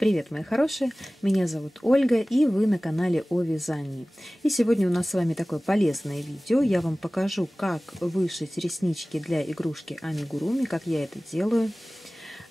Привет, мои хорошие! Меня зовут Ольга, и вы на канале о вязании. И сегодня у нас с вами такое полезное видео. Я вам покажу, как вышить реснички для игрушки Амигуруми, как я это делаю.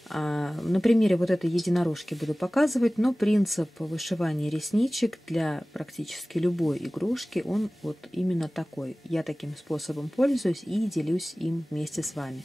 А, на примере вот этой единорожки буду показывать, но принцип вышивания ресничек для практически любой игрушки, он вот именно такой. Я таким способом пользуюсь и делюсь им вместе с вами.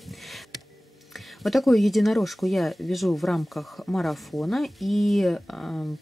Вот такую единорожку я вяжу в рамках марафона. И э,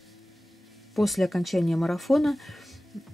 после окончания марафона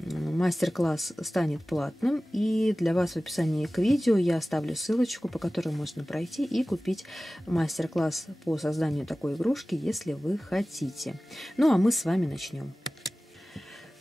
мастер-класс станет платным. И для вас в описании к видео я оставлю ссылочку, по которой можно пройти и купить мастер-класс по созданию такой игрушки, если вы хотите. Ну а мы с вами начнем.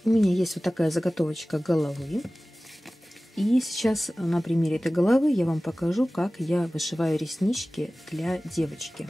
У меня есть вот такая заготовочка головы. И сейчас на примере этой головы я вам покажу, как я вышиваю реснички для девочки.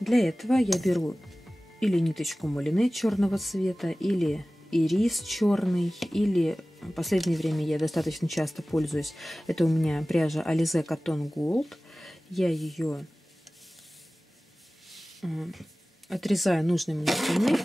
Для этого я беру или ниточку мулине черного цвета, или ирис черный, или в последнее время я достаточно часто пользуюсь. Это у меня пряжа Alize Cotton Gold. Я ее отрезаю нужной мне длины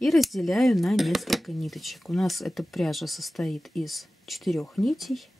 и разделяю на несколько ниточек. У нас эта пряжа состоит из четырех нитей.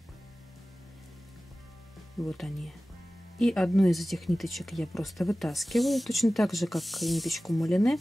Вот они. И одну из этих ниточек я просто вытаскиваю, точно так же, как ниточку мулине.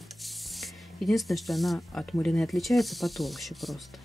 Единственное, что она от мулине отличается потолще просто.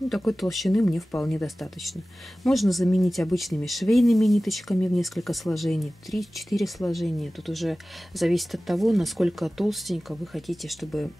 Ну, такой толщины мне вполне достаточно. Можно заменить обычными швейными ниточками в несколько сложений, 3-4 сложения. Тут уже зависит от того, насколько толстенько вы хотите, чтобы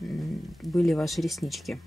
были ваши реснички.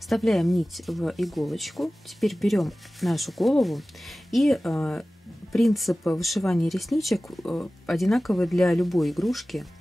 Вставляем нить в иголочку. Теперь берем нашу голову и э, принцип вышивания ресничек э, одинаковый для любой игрушки –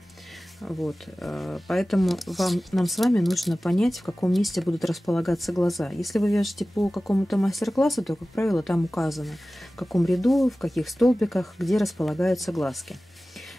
вот, э, поэтому вам, нам с вами нужно понять, в каком месте будут располагаться глаза. Если вы вяжете по какому-то мастер-классу, то, как правило, там указано, в каком ряду, в каких столбиках, где располагаются глазки.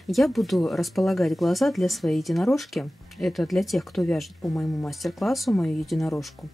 Я буду располагать глаза для своей единорожки. Это для тех, кто вяжет по моему мастер-классу, мою единорожку.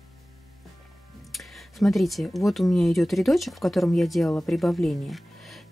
Смотрите, вот у меня идет рядочек, в котором я делала прибавление.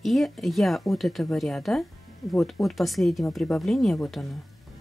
И я от этого ряда, вот от последнего прибавления, вот оно,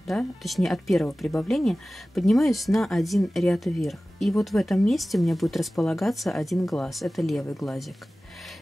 да, точнее от первого прибавления, поднимаюсь на один ряд вверх. И вот в этом месте у меня будет располагаться один глаз, это левый глазик.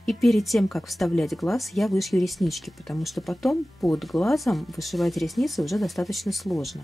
И перед тем, как вставлять глаз, я вышью реснички, потому что потом под глазом вышивать ресницы уже достаточно сложно.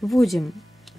Вводим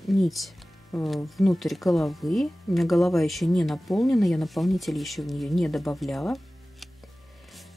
нить э, внутрь головы. У меня голова еще не наполнена, я наполнитель еще в нее не добавляла.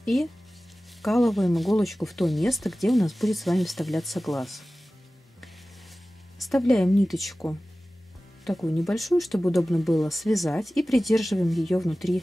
И вкалываем иголочку в то место, где у нас будет с вами вставляться глаз. Вставляем ниточку такую небольшую, чтобы удобно было связать, и придерживаем ее внутри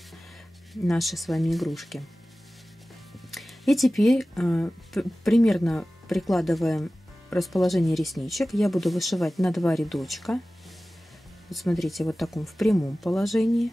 нашей с вами игрушки. И теперь э, примерно прикладываем расположение ресничек. Я буду вышивать на два рядочка. Вот смотрите, вот таком в прямом положении.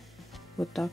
Вот так.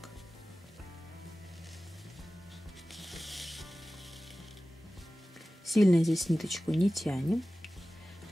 Сильно здесь ниточку не тянем.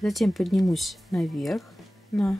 Затем поднимусь наверх на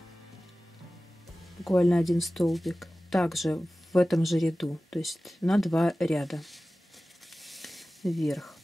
буквально один столбик. Также в этом же ряду, то есть на два ряда вверх.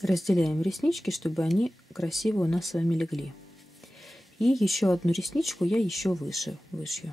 Разделяем реснички, чтобы они красиво у нас с вами легли. И еще одну ресничку я еще выше вышью.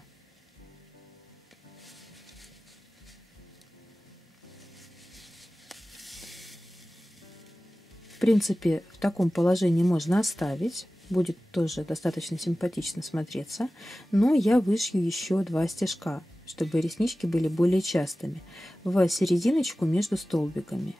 Принципе, в таком положении можно оставить. Будет тоже достаточно симпатично смотреться. Но я вышью еще два стежка, чтобы реснички были более частыми. В серединочку между столбиками.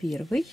Первый.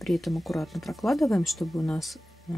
При этом аккуратно прокладываем, чтобы у нас э,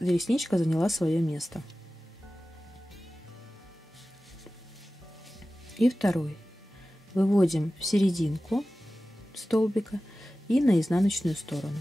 ресничка заняла свое место. И второй. Выводим в серединку столбика и на изнаночную сторону.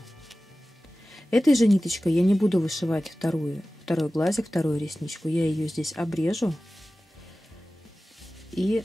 Этой же ниточкой я не буду вышивать вторую, второй глазик, вторую ресничку. Я ее здесь обрежу и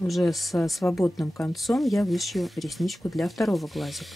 уже со свободным концом я вышью ресничку для второго глазика.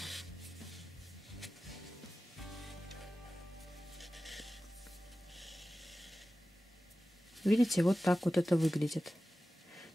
видите, вот так вот это выглядит.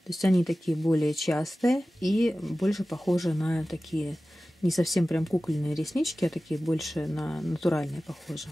То есть они такие более частые и больше похожи на такие не совсем прям кукольные реснички, а такие больше на натуральные похожи.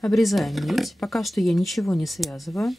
Обрезаем нить. Пока что я ничего не связываю.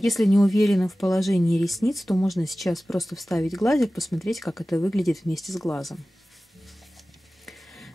Если не уверены в положении ресниц, то можно сейчас просто вставить глазик, посмотреть, как это выглядит вместе с глазом.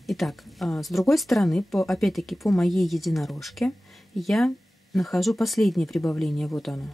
Итак, а, с другой стороны, опять-таки по моей единорожке, я нахожу последнее прибавление. Вот оно.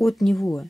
От него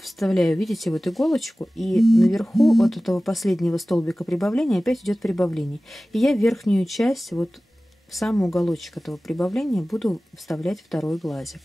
вставляю, видите, вот иголочку, и наверху от этого последнего столбика прибавления опять идет прибавление. И я верхнюю часть вот в самый уголочек этого прибавления буду вставлять второй глазик.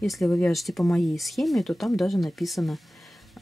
Если вы вяжете по моей схеме, то там даже написано,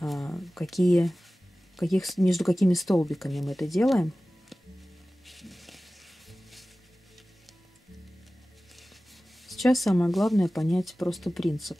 а, какие, каких, между какими столбиками мы это делаем. Сейчас самое главное понять просто принцип,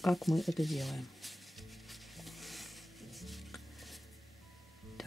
как мы это делаем.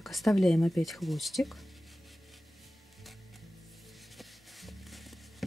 Оставляем опять хвостик.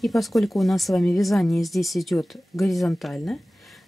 И поскольку у нас с вами вязание здесь идет горизонтально,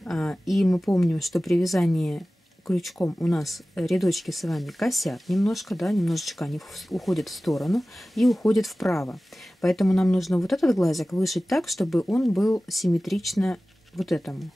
а, и мы помним, что при вязании крючком у нас рядочки с вами косят немножко, да, немножечко они уходят в сторону и уходят вправо. Поэтому нам нужно вот этот глазик вышить так, чтобы он был симметрично вот этому.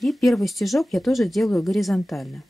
И первый стежок я тоже делаю горизонтально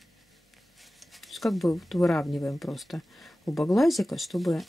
как бы выравниваем просто оба глазика, чтобы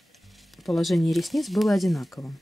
положение ресниц было одинаковым.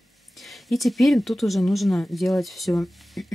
И теперь тут уже нужно делать все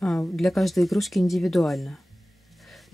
а, для каждой игрушки индивидуально.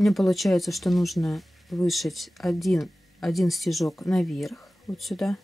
Мне получается, что нужно вышить один, один стежок наверх, вот сюда.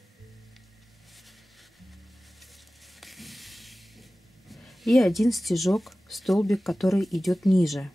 И один стежок, столбик, который идет ниже.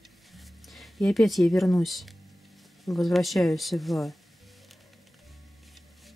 И опять я вернусь возвращаюсь в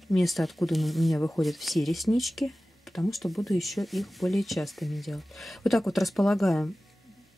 место, откуда у меня выходят все реснички, потому что буду еще их более частыми делать. Вот так вот располагаем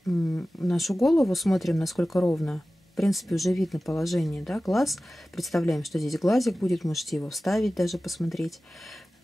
нашу голову, смотрим, насколько ровно. Принципе, уже видно положение да, глаз. Представляем, что здесь глазик будет, можете его вставить, даже посмотреть.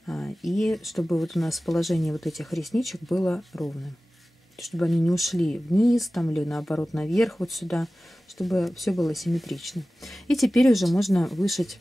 А, и чтобы вот у нас положение вот этих ресничек было ровным чтобы они не ушли вниз там или наоборот наверх вот сюда, чтобы все было симметрично. И теперь уже можно вышить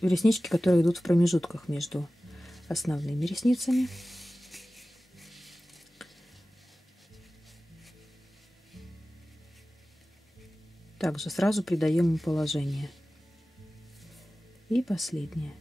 реснички, которые идут в промежутках между основными ресницами. Также сразу придаем им положение. И последнее.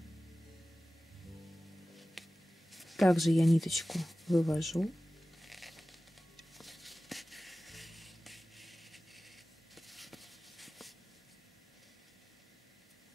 Также я ниточку вывожу.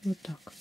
Вот так.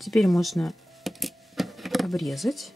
Теперь можно обрезать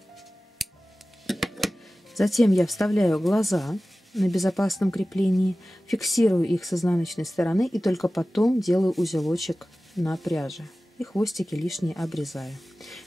Затем я вставляю глаза на безопасном креплении, фиксирую их с изнаночной стороны и только потом делаю узелочек на пряже. И хвостики лишние обрезаю.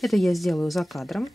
Это я сделаю за кадром.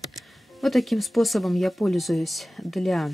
Вот таким способом я пользуюсь для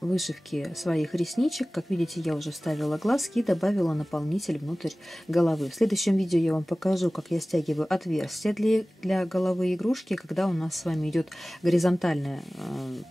вышивки своих ресничек. Как видите, я уже вставила глазки и добавила наполнитель внутрь головы. В следующем видео я вам покажу, как я стягиваю отверстие для, для головы игрушки, когда у нас с вами идет горизонтальная э,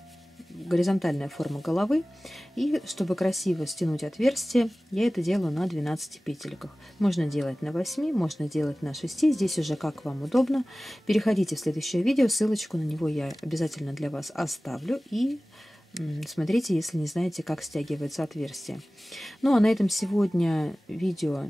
горизонтальная форма головы. И чтобы красиво стянуть отверстие, я это делаю на 12 петельках. Можно делать на 8, можно делать на 6, здесь уже как вам удобно. Переходите в следующее видео, ссылочку на него я обязательно для вас оставлю. И смотрите, если не знаете, как стягивается отверстие. Ну а на этом сегодня видео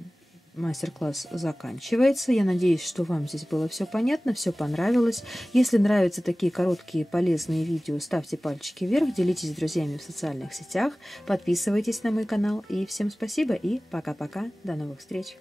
мастер-класс заканчивается. Я надеюсь, что вам здесь было все понятно, все понравилось. Если нравятся такие короткие полезные видео, ставьте пальчики вверх, делитесь с друзьями в социальных сетях, подписывайтесь на мой канал. И всем спасибо и пока-пока. До новых встреч!